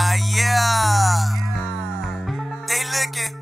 Ah, yeah. They looking.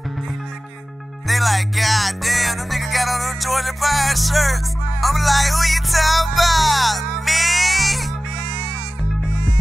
They like, God damn, them niggas got on them Georgia Pyne shirts. I'm like, who you talking about? Me?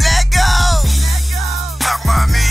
Let go. Talk about me.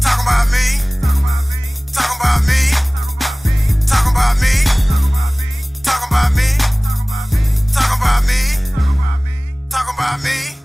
Talk about me. Me. Me. Me. Me. Me.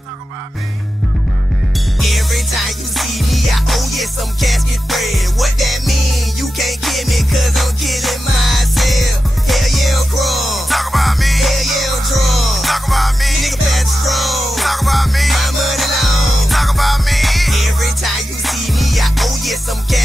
Me, I owe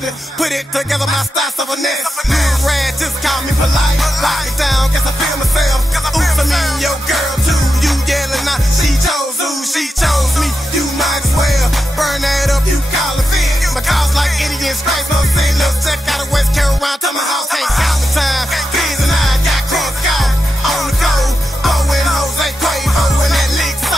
so astounded. Put it together, my style of a nest. New rad, just call me polite. Lock it down, guess I feel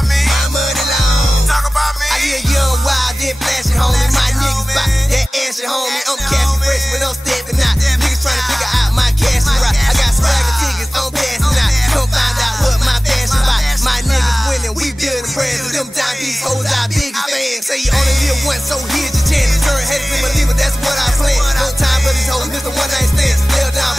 about me. My money long. Talk about me. I get young, wild, then flashing, homie. My niggas spot that ashy, homie. I'm casting fresh, but I'm stepping out. Niggas trying to figure out my cash right. I got swagger tickets, I'm passing out. Come find out what my fashion about. My niggas winning, we building brands. Them down these hoes, our biggest fans. Say you only live once, so here's your chance. Turn haters in my liver, that's what I plan. No time for these hoes, a one night stand. Lay down,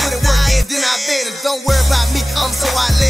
put in work, and then I vanish. Don't worry about me, I'm so outlandish.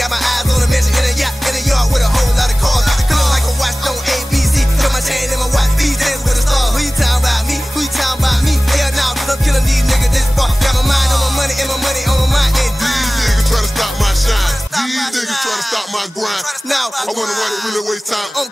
Got my eyes on a mission in a yacht, in a yard with a whole lot of cars. Feeling like a watch on ABC. Got my chain and my watch, these dance with a star. Who you talking about me? Who you talking about me? Hell nah, cause I'm killing these niggas this far. Got my mind on my money and my money on my mind. And These niggas try to stop my shine. These niggas try to stop my grind. now, I wonder why they really waste time. I'm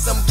some